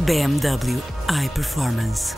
BMW iPerformance.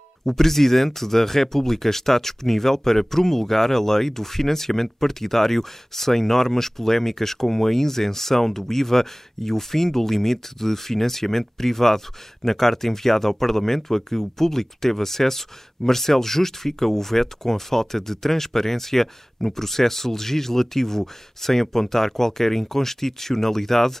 O Presidente da República está disponível para promulgar a lei do financiamento partidário sem normas polémicas como a isenção do IVA e o fim do limite de financiamento privado. Na carta enviada ao Parlamento, a que o público teve acesso, Marcelo justifica o veto com a falta de transparência no processo legislativo. Sem apontar qualquer inconstitucionalidade,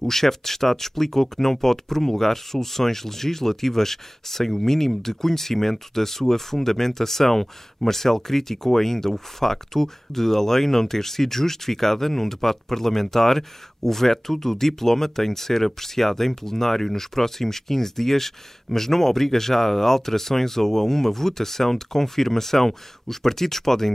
o chefe de Estado explicou que não pode promulgar soluções legislativas sem o mínimo de conhecimento da sua fundamentação. Marcel criticou ainda o facto de a lei não ter sido justificada num debate parlamentar. O veto do diploma tem de ser apreciado em plenário nos próximos 15 dias, mas não obriga já a alterações ou a uma votação de confirmação. Os partidos podem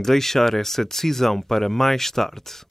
deixar essa decisão para mais tarde.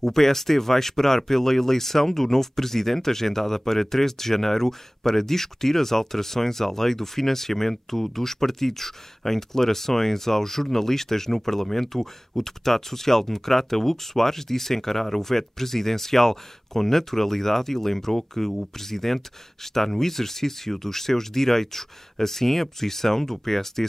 O PST vai esperar pela eleição do novo presidente, agendada para 13 de janeiro, para discutir as alterações à lei do financiamento dos partidos. Em declarações aos jornalistas no Parlamento, o deputado social-democrata Hugo Soares disse encarar o veto presidencial com naturalidade e lembrou que o presidente está no exercício dos seus direitos. Assim, a posição do PSD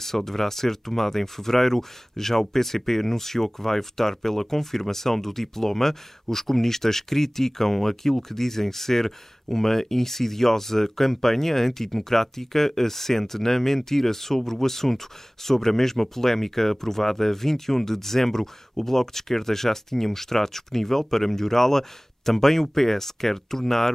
só deverá ser tomada em fevereiro. Já o PCP anunciou que vai votar pela confirmação do diploma. Os comunistas criticam aquilo que dizem ser uma insidiosa campanha antidemocrática assente na mentira sobre o assunto. Sobre a mesma polémica aprovada 21 de dezembro, o Bloco de Esquerda já se tinha mostrado disponível para melhorá-la. Também o PS quer tornar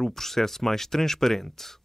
o processo mais transparente.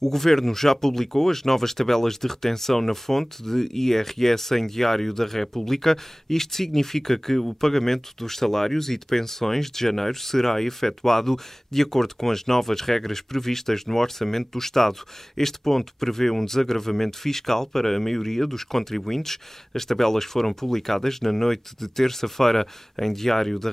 O Governo já publicou as novas tabelas de retenção na fonte de IRS em Diário da República. Isto significa que o pagamento dos salários e de pensões de janeiro será efetuado de acordo com as novas regras previstas no Orçamento do Estado. Este ponto prevê um desagravamento fiscal para a maioria dos contribuintes. As tabelas foram publicadas na noite de terça-feira em Diário da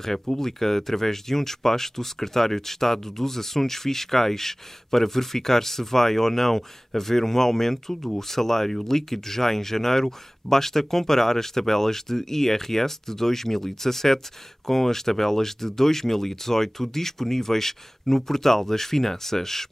República através de um despacho do Secretário de Estado dos Assuntos Fiscais para verificar se vai ou não haver um aumento do salário líquido já em janeiro, basta comparar as tabelas de IRS de 2017 com as tabelas de 2018 disponíveis no Portal das Finanças.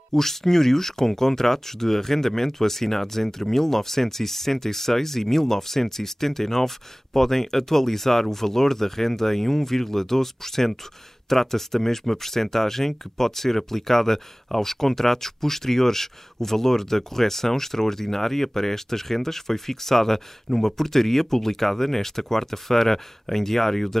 Os senhorios com contratos de arrendamento assinados entre 1966 e 1979 podem atualizar o valor da renda em 1,12%. Trata-se da mesma percentagem que pode ser aplicada aos contratos posteriores. O valor da correção extraordinária para estas rendas foi fixada numa portaria publicada nesta quarta-feira em Diário da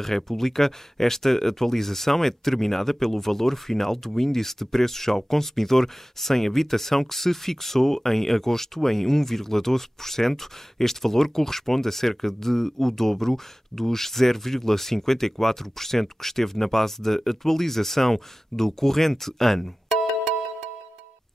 República. Esta atualização é determinada pelo valor final do índice de preços ao consumidor sem habitação que se fixou em agosto em 1,12%. Este valor corresponde a cerca de o dobro dos 0,54% que esteve na base da atualização do corrente ano.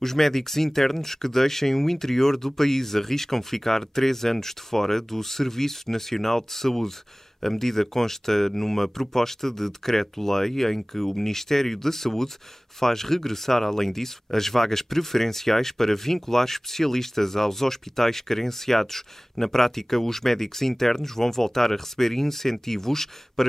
Os médicos internos que deixem o interior do país arriscam ficar três anos de fora do Serviço Nacional de Saúde. A medida consta numa proposta de decreto-lei em que o Ministério da Saúde faz regressar, além disso, as vagas preferenciais para vincular especialistas aos hospitais carenciados. Na prática, os médicos internos vão voltar a receber incentivos para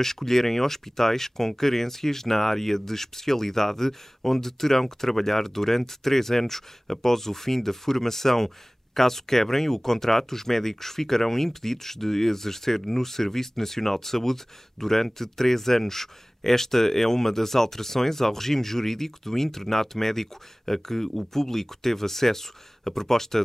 escolherem hospitais com carências na área de especialidade, onde terão que trabalhar durante três anos após o fim da formação. Caso quebrem o contrato, os médicos ficarão impedidos de exercer no Serviço Nacional de Saúde durante três anos. Esta é uma das alterações ao regime jurídico do internato médico a que o público teve acesso. A proposta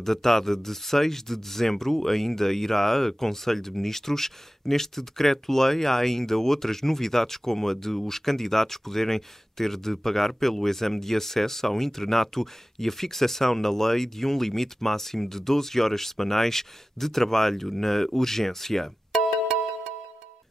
datada de 6 de dezembro ainda irá a Conselho de Ministros. Neste decreto-lei há ainda outras novidades, como a de os candidatos poderem ter de pagar pelo exame de acesso ao internato e a fixação na lei de um limite máximo de 12 horas semanais de trabalho na urgência.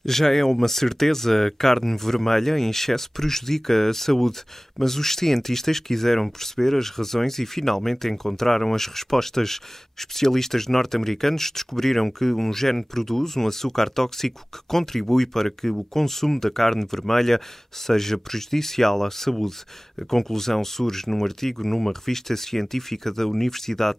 Já é uma certeza, carne vermelha em excesso prejudica a saúde, mas os cientistas quiseram perceber as razões e finalmente encontraram as respostas. Especialistas norte-americanos descobriram que um gene produz um açúcar tóxico que contribui para que o consumo da carne vermelha seja prejudicial à saúde. A conclusão surge num artigo numa revista científica da Universidade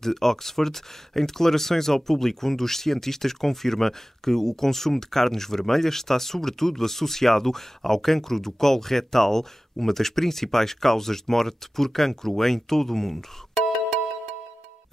de Oxford. Em declarações ao público, um dos cientistas confirma que o consumo de carnes vermelhas está sobretudo associado ao cancro do colo retal, uma das principais causas de morte por cancro em todo o mundo.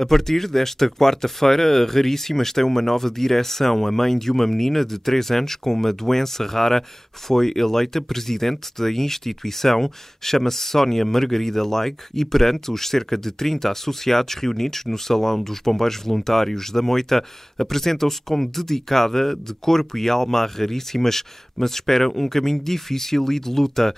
A partir desta quarta-feira, Raríssimas tem uma nova direção. A mãe de uma menina de 3 anos com uma doença rara foi eleita presidente da instituição. Chama-se Sónia Margarida Laig e, perante os cerca de 30 associados reunidos no Salão dos Bombeiros Voluntários da Moita, apresentou-se como dedicada de corpo e alma a Raríssimas, mas espera um caminho difícil e de luta.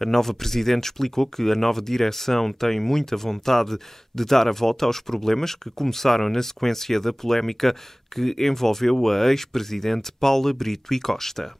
A nova presidente explicou que a nova direção tem muita vontade de dar a volta aos problemas que começaram na sequência da polémica que envolveu a ex-presidente Paula Brito e Costa.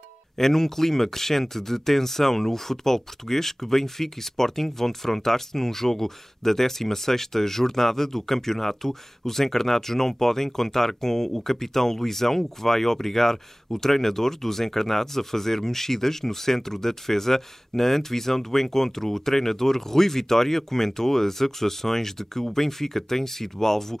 É num clima crescente de tensão no futebol português que Benfica e Sporting vão defrontar-se num jogo da 16ª jornada do campeonato. Os encarnados não podem contar com o capitão Luizão, o que vai obrigar o treinador dos encarnados a fazer mexidas no centro da defesa. Na antevisão do encontro, o treinador Rui Vitória comentou as acusações de que o Benfica tem sido alvo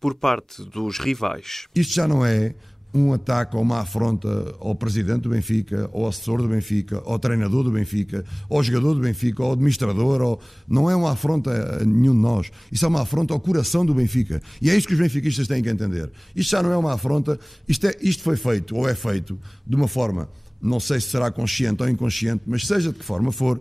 por parte dos rivais. Isto já não é um ataque ou uma afronta ao presidente do Benfica, ao assessor do Benfica, ao treinador do Benfica, ao jogador do Benfica, ao administrador, ou... não é uma afronta a nenhum de nós. Isso é uma afronta ao coração do Benfica. E é isso que os benfiquistas têm que entender. Isto já não é uma afronta, isto, é, isto foi feito, ou é feito, de uma forma não sei se será consciente ou inconsciente, mas seja de que forma for,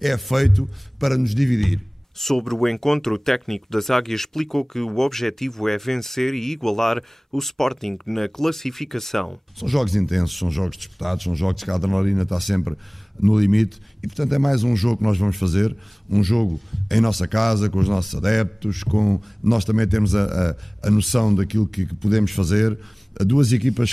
é feito para nos dividir. Sobre o encontro, o técnico das Águias explicou que o objetivo é vencer e igualar o Sporting na classificação. São jogos intensos, são jogos disputados, são jogos que a adrenalina está sempre no limite e, portanto, é mais um jogo que nós vamos fazer, um jogo em nossa casa, com os nossos adeptos, com nós também temos a, a, a noção daquilo que, que podemos fazer. Duas equipas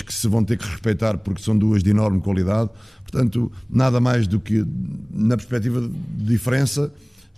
que se vão ter que respeitar porque são duas de enorme qualidade, portanto, nada mais do que na perspectiva de diferença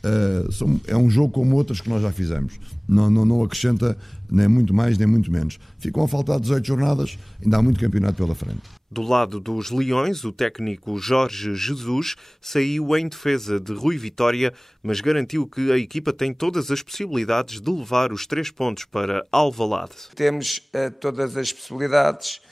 Uh, é um jogo como outros que nós já fizemos. Não, não, não, acrescenta nem muito mais nem muito menos. Ficam a faltar 18 jornadas, ainda há muito campeonato pela frente. Do lado dos Leões, o técnico Jorge Jesus saiu em defesa de Rui Vitória, mas garantiu que a equipa tem todas as possibilidades de levar os três pontos para Alvalade. Temos uh, todas as possibilidades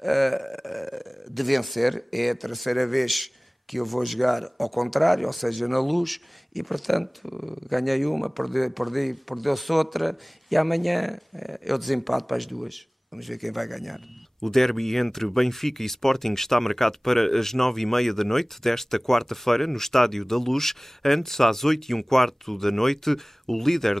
uh, de vencer. É a terceira vez que eu vou jogar ao contrário, ou seja, na luz, e portanto ganhei uma, perdi, perdi, perdeu-se outra, e amanhã eh, eu desempato para as duas. Vamos ver quem vai ganhar. O derby entre Benfica e Sporting está marcado para as nove e meia da noite desta quarta-feira no Estádio da Luz. Antes, às oito e um quarto da noite, o líder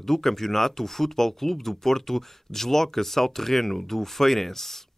do campeonato, o Futebol Clube do Porto, desloca-se ao terreno do Feirense.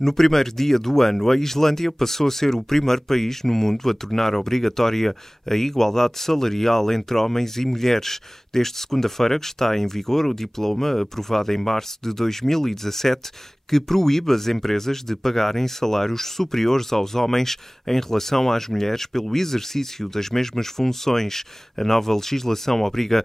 No primeiro dia do ano, a Islândia passou a ser o primeiro país no mundo a tornar obrigatória a igualdade salarial entre homens e mulheres. Desde segunda-feira que está em vigor o diploma aprovado em março de 2017 que proíbe as empresas de pagarem salários superiores aos homens em relação às mulheres pelo exercício das mesmas funções. A nova legislação obriga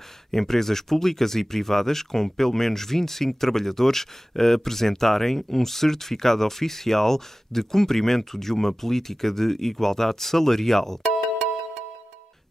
empresas públicas e privadas com pelo menos 25 trabalhadores a apresentarem um certificado oficial de cumprimento de uma política de igualdade salarial.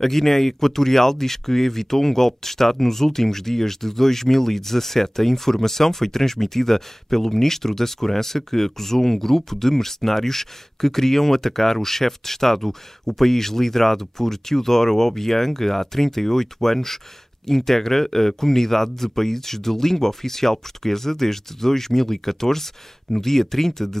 A Guiné Equatorial diz que evitou um golpe de Estado nos últimos dias de 2017. A informação foi transmitida pelo Ministro da Segurança, que acusou um grupo de mercenários que queriam atacar o chefe de Estado. O país, liderado por Teodoro Obiang há 38 anos, integra a comunidade de países de língua oficial portuguesa desde 2014. No dia 30 de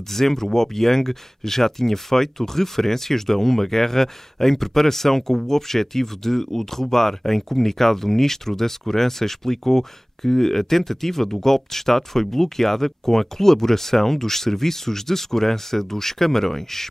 dezembro, o Obiang já tinha feito referências a uma guerra em preparação com o objetivo de o derrubar. Em comunicado, o Ministro da Segurança explicou que a tentativa do golpe de Estado foi bloqueada com a colaboração dos serviços de segurança dos Camarões.